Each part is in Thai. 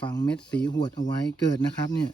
ฝังเม็ดสีหวดเอาไว้เกิดนะครับเนี่ย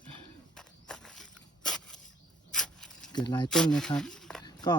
เกิดลายต้นนะครับ ก็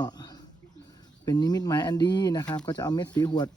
เป็นนิมิตหมายอันดีนะครับ ก็จะเอาเม็ดสีหวด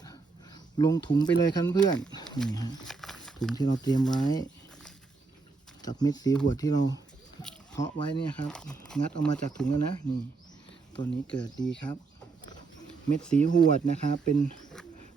ลงถุงไปเลยครับเพื่อนนี่ฮะถุงที่เราเตรียมไว้กับเม็ดสีหวดที่เราเพาะไว้เนี่ยครับ งัดออกมาจากถุงแล้วนะนี่ ตัวนี้เกิดดีครับ เม็ดสีหวดนะครับ เป็น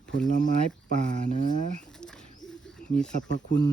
ผลไม้ป่านะ มีสรรพคุณ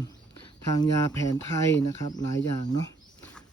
ทางยาแผนไทยนะครับ หลายอย่างเนาะ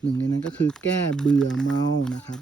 หนึ่งในนั้นก็คือแก้เบื่อเมานะครับ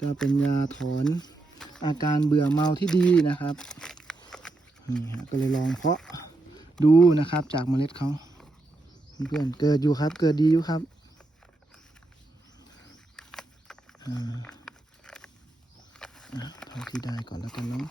ก็เป็นยาถอนอาการเบื่อเมาที่ดีนะครับนี่ฮะก็เลยลองเพาะดูนะครับ จากเมล็ดเขาเพื่อนๆเกิดอยู่ครับ เกิดดีอยู่ครับอ่าเท่าที่ได้ก่อนแล้วกันเนาะ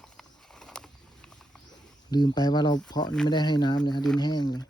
ลืมไปว่าเราเพาะไม่ได้ให้น้ำเลยครับดินแห้งเลย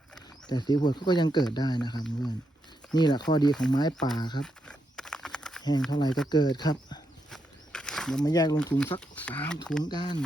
แต่สีหัวเขาก็ยังเกิดได้นะครับเพื่อนนี่แหละข้อดีของไม้ป่าครับ แห้งเท่าไหร่ก็เกิดครับเรามาแยกลงถุงสักสามถุงกัน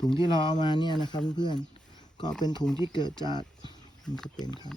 ถุงที่เราเอามาเนี่ยนะครับเพื่อนก็เป็นถุงที่เกิดจากมันจะเป็นครับ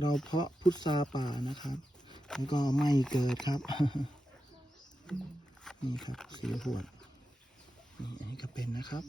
เราเพาะพุทราป่านะครับแล้วก็ไม่เกิดครับ นี่ครับสีหวดนี่อันนี้ก็เป็นนะครับ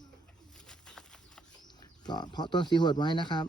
ก็เพาะต้นสีหวดไว้นะครับ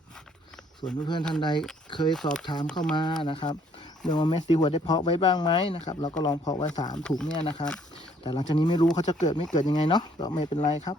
ส่วนเพื่อนๆท่านใดเคยสอบถามเข้ามานะครับเรื่องว่าเม็ดสีหวดได้เพาะไว้บ้างไหมนะครับเราก็ลองเพาะไว้สามถุงเนี่ยนะครับ แต่หลังจากนี้ไม่รู้เขาจะเกิดไม่เกิดยังไงเนาะก็ไม่เป็นไรครับ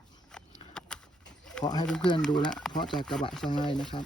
เพาะให้เพื่อนๆดูแล้วเพาะจากกระบะทรายนะครับ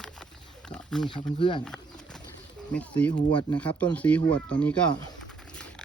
ก็นี่ครับเพื่อนๆเม็ดสีหวดนะครับ ต้นสีหวดตอนนี้ก็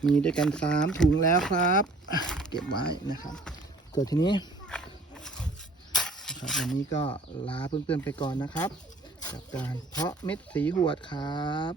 มีด้วยกันสามถุงแล้วครับ เก็บไว้นะครับเกิดทีนี้ ครับวันนี้ก็ลาเพื่อนๆไปก่อนนะครับ กับการเพาะเม็ดสีหวดครับ